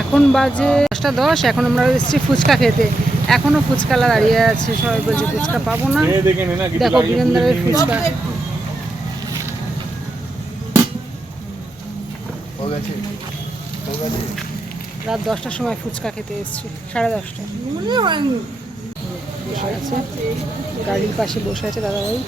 এখন বাজে দশটা দশ এখন আমরা এসেছি ফুচকা খেতে। এখনও ফুচকালা দাঁড়িয়ে আছে সবাই বলছে ফুচকা পাবো না। দেখো বীরেন্দ্রের ফুচকা। রাত দশটার সময় ফুচকা খেতে এসেছি সাড়ে দশটা বসে আছে গাড়ির পাশে বসে আছে দাদাভাই।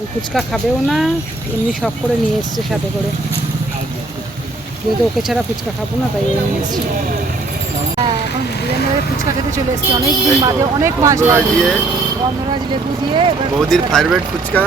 ওই ফুচকা খাবেও না এমনি শখ করে নিয়ে এসছে সাথে করে। যেহেতু ওকে ছাড়া ফুচকা খাব না তাই নিয়ে এসছি। হ্যাঁ এখন বীরেন্দ্রের ফুচকা খেতে চলে এসেছি। অনেক দিন বাদে অনেক মাছ দিয়ে। গন্ধরাজ লেবু দিয়ে বৌদির ফেভারিট ফুচকা।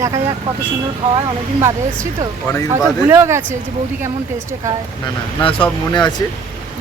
দেখা যাক কত সুন্দর খাওয়ার। অনেকদিন বাদে এসেছি তো। অনেকদিন বাদে? ভুলেও গেছে যে বৌদি কেমন টেস্টে খায়। না না না সব মনে আছে।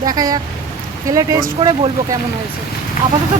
দেখা যাক খেলে টেস্ট করে বলব কেমন হয়েছে। আপাতত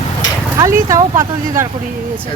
খালি তাও পাতা দিয়ে দাঁড় করিয়ে দিয়েছে।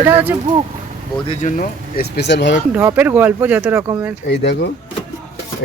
এটা হচ্ছে বুক বৌদির জন্য স্পেশাল ভাবে ঢপের গল্প যত রকমের। এই দেখো।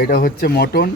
এটা হচ্ছে মটন।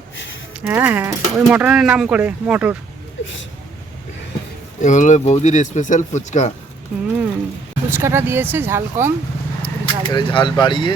হ্যাঁ হ্যাঁ। ওই মটনের নাম করে মটর। এ হলো বৌদির স্পেশাল ফুচকা। হুম। ফুচকাটা দিয়েছে ঝাল কম। ঝাল বাড়িয়ে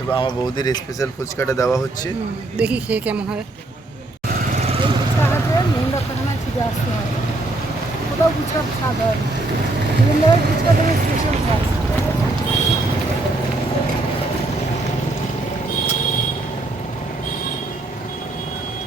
এবার আমার বৌদির স্পেশাল ফুচকাটা দেওয়া হচ্ছে। দেখি খেয়ে কেমন হয়। মেন হয়। ফুচকা স্বাদ হয় স্পেশাল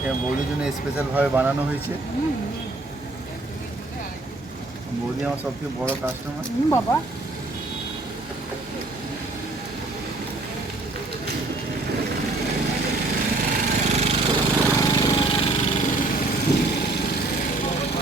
এটা বৌদির জন্য স্পেশালভাবে বানানো হয়েছে। বৌদি আমার সবথেকে বড় কাস্টমার হুম বাবা।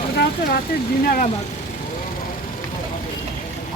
ওটা হচ্ছে রাতের ডিনার আমার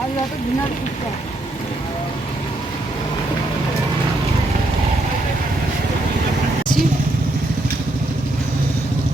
আর রাতের ডিনার ফুচকা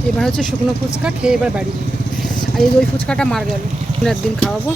এবার হচ্ছে শুকনো ফুচকা খেয়ে এবার বাড়ি যাব। আর এই দই ফুচকাটা মার গেল। একদিন খাওয়াবো।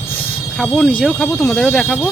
খাব, নিজেও খাব, তোমাদেরও দেখাবো।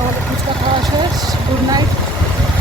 আমাদের ফুচকা খাওয়া শেষ। গুড নাইট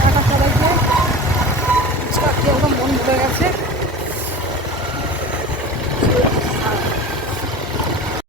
টাটা সবাইকে। ফুচকা খেয়ে একদম মন ভরে গেছে।